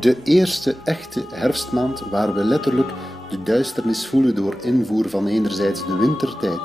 De eerste echte herfstmaand waar we letterlijk de duisternis voelen door invoer van enerzijds de wintertijd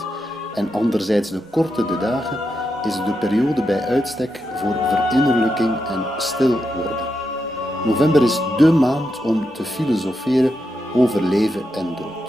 en anderzijds de korte de dagen, is de periode bij uitstek voor verinnerlijking en stil worden. November is dé maand om te filosoferen over leven en dood.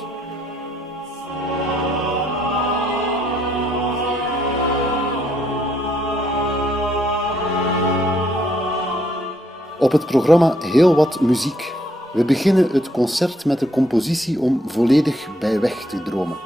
Op het programma heel wat muziek. We beginnen het concert met een compositie om volledig bij weg te dromen.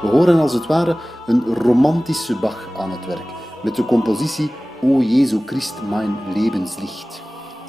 We horen als het ware een romantische Bach aan het werk, met de compositie O Jezu Christ mein Lebenslicht.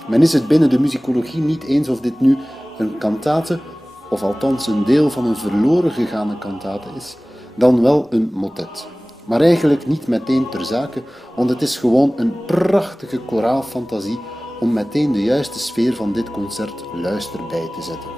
Men is het binnen de muzikologie niet eens of dit nu een kantate, of althans een deel van een verloren gegaane kantate is, dan wel een motet. Maar eigenlijk niet meteen ter zake, want het is gewoon een prachtige koraalfantasie om meteen de juiste sfeer van dit concert luister bij te zetten.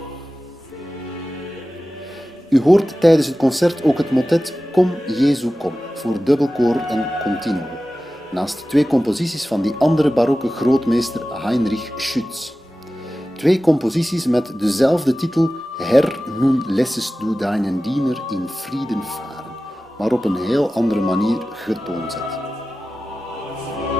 U hoort tijdens het concert ook het motet Kom Jezu Kom voor dubbelkoor en continuo, naast twee composities van die andere barokke grootmeester Heinrich Schütz. Twee composities met dezelfde titel Herr, nun lässest du deinen Diener in Frieden varen, maar op een heel andere manier getoonzet.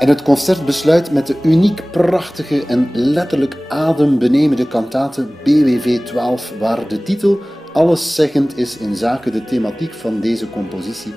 En het concert besluit met de uniek prachtige en letterlijk adembenemende kantate BWV 12, waar de titel alleszeggend is in zaken de thematiek van deze compositie: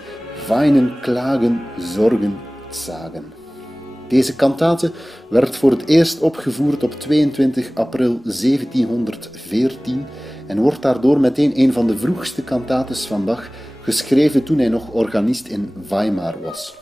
Weinen, klagen, zorgen, zagen. Deze kantate werd voor het eerst opgevoerd op 22 april 1714 en wordt daardoor meteen een van de vroegste kantates van Bach, geschreven toen hij nog organist in Weimar was.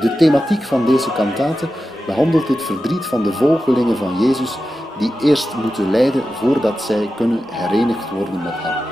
De thematiek van deze kantate behandelt het verdriet van de volgelingen van Jezus die eerst moeten lijden voordat zij kunnen herenigd worden met Hem.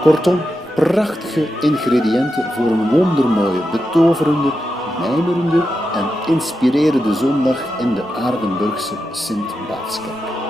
Kortom, prachtige ingrediënten voor een wondermooie, betoverende, mijmerende en inspirerende zondag in de Aardenburgse Sint-Baatskerk.